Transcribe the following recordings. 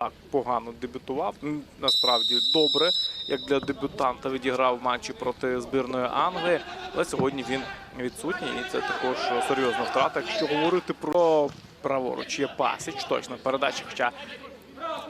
так погано дебютував. Насправді добре, як для дебютанта відіграв матчі проти збірної Англії. Але сьогодні він відсутній, і це також серйозна втрата. Якщо говорити про праворуч, є пасіч, точно передача. Хоча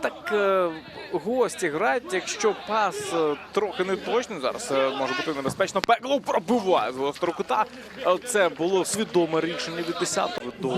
так е, гості грають, якщо пас е, трохи не точний, зараз е, може бути небезпечно. Пекло пробиває з гострого кута. Це було свідоме рішення від 10-го до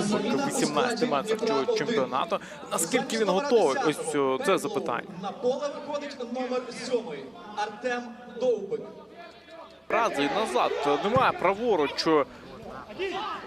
18 матчів цього чемпіонату. Наскільки він готовий? Ось це запитання. На поле виходить номер сьомий Артем Довбик. Рази назад немає праворуч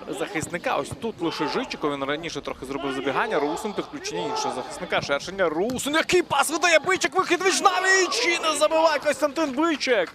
захисника. Ось тут лише Жичиков. Він раніше трохи зробив забігання. Русин підключення іншого захисника. Шершення. Русин. Який пас видає Бичик. Вихід віч навіч. І не забиває Костянтин Бичик.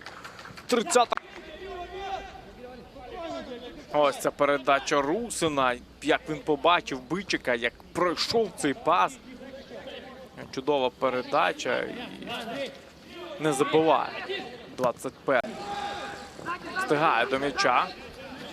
30 Ось ця передача Русина. Як він побачив Бичика, як пройшов цей пас. Чудова передача і не забиває. 21. Встигає до м'яча.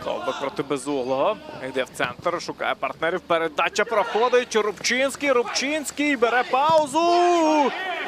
Довбик проти безуглого. Йде в центр, шукає партнерів. Передача проходить. Рубчинський. Рубчинський бере паузу.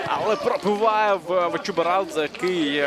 Але пробиває в Вечубарал, за який.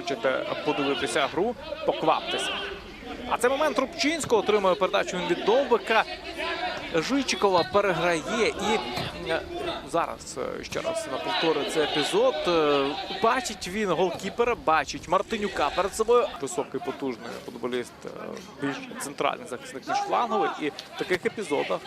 Хочете подивитися гру, покваптеся. А це момент Рубчинського отримує передачу від Довбика. Жичикова переграє і е, зараз е, ще раз на повторю цей епізод. Е, Бачить він голкіпера, бачить Мартинюка перед собою. Високий потужний футболіст, е, більш центральний захисник ніж фланговий. І в таких епізодах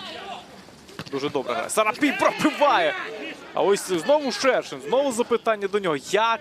дуже добре грає. Сарапій пробиває. А ось знову Шершин, знову запитання до нього. Як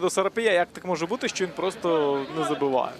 до Сарапія, як так може бути, що він просто не забиває?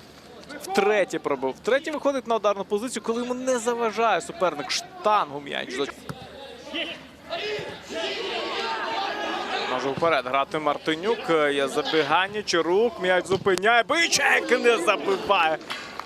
Втретє пробив. Втретє виходить на ударну позицію, коли йому не заважає суперник штангу м'яч. Може вперед грати Мартинюк. Є забігання, Чарук, м'яч зупиняє. Бичек не забиває.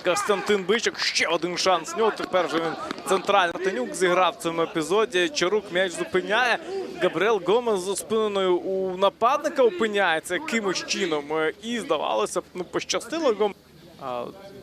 Костянтин Бичок, ще один шанс нього. Тепер вже він центральний Мартинюк зіграв в цьому епізоді. Чарук м'яч зупиняє. Габріел Гомес за спиною у нападника опиняється якимось чином. Е, І здавалося ну пощастило Гомес.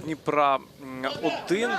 Дніпра м, один.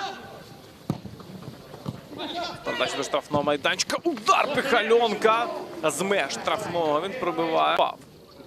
Передача до штрафного майданчика. Удар Пихальонка. З меж штрафного він пробиває. Пав.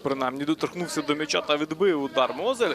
Принаймні доторкнувся до м'яча та відбив удар Мозель.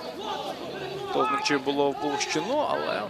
То значить було в але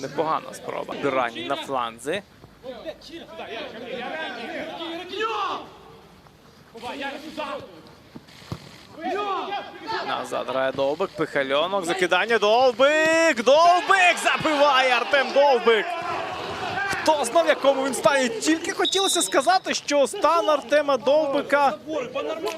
непогана спроба. Бірані на фланзі. Назад грає Довбик, Пихальонок, закидання Довбик! Довбик забиває Артем Довбик! Хто знав, якому він стані? Тільки хотілося сказати, що стан Артема Довбика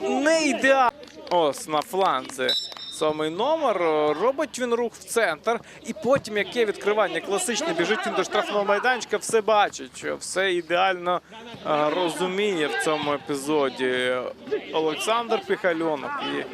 не ідеальний. Ось на фланзі. Сьомий номер. Робить він рух в центр. І потім яке відкривання класичне. Біжить він до штрафного майданчика, все бачить, все ідеально е, розуміє в цьому епізоді. Олександр Піхальонок. І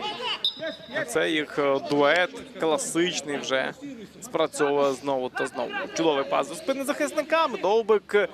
це їх е, дует класичний вже спрацьовує знову та знову. Чудовий пас за спини захисникам. Довбик е,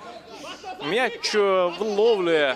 м'яч е, вловлює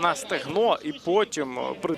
на стегно і потім при.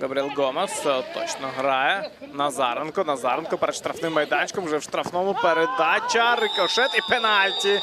Габріел Гомес точно грає. Назаренко. Назаренко перед штрафним майданчиком. Вже в штрафному передача. Рикошет і пенальті.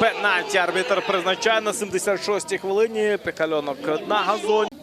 Пенальті арбітр призначає на 76-й хвилині. Пихальонок на газоні.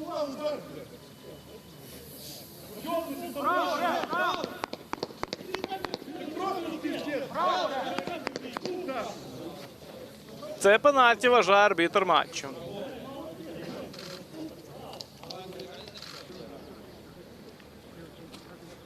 Це пенальті вважає арбітр матчу.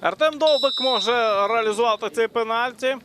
Артем Довбик може реалізувати цей пенальті.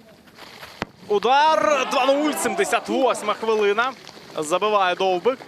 Удар 2-0, 78 хвилина. Забиває Довбик.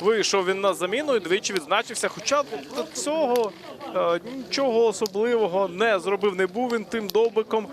Вийшов він на заміну і двічі відзначився. Хоча до цього е, нічого особливого не зробив. Не був він тим довбиком.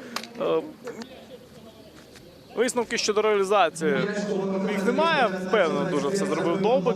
Висновки щодо реалізації. Їх немає. Впевнено, дуже все зробив довбик.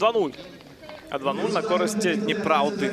2-0. А 2-0 на користь Дніпра 1.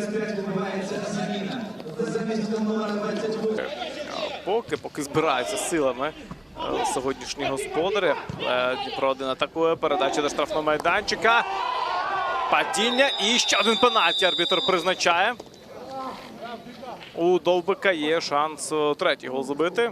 Поки, поки збираються силами е, сьогоднішні господарі. Е, Дніпро 1 атакує. Передача до штрафного майданчика. Падіння і ще один пенальті арбітр призначає. У Довбика є шанс е, третій гол забити.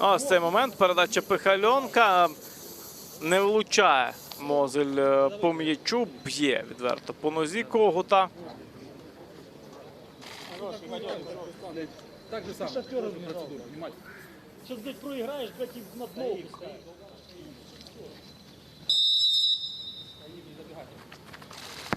Ось цей момент. Передача Пихальонка. Не влучає Мозель е, по м'ячу, б'є відверто по нозі когута. Так же само. Процедура, внимательно. Сейчас, блядь.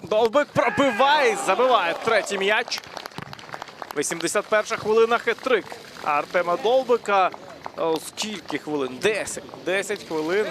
Довбик пробиває, забиває третій м'яч. 81 хвилина хитрик. Артема Довбика. Скільки хвилин? 10. 10 хвилин.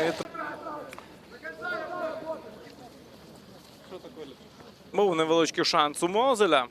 Був невеличкий шанс у Мозеля.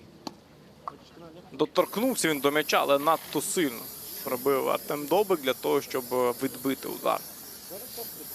Доторкнувся він до м'яча, але надто сильно пробив Артем Довбик для того, щоб е, відбити удар.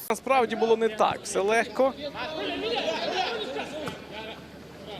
Насправді було не так. Все легко.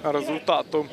Результату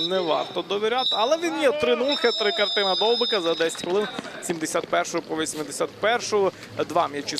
не варто довіряти, але він є 3-0, три картини Довбика за 10 хвилин 71 по 81. Два м'ячі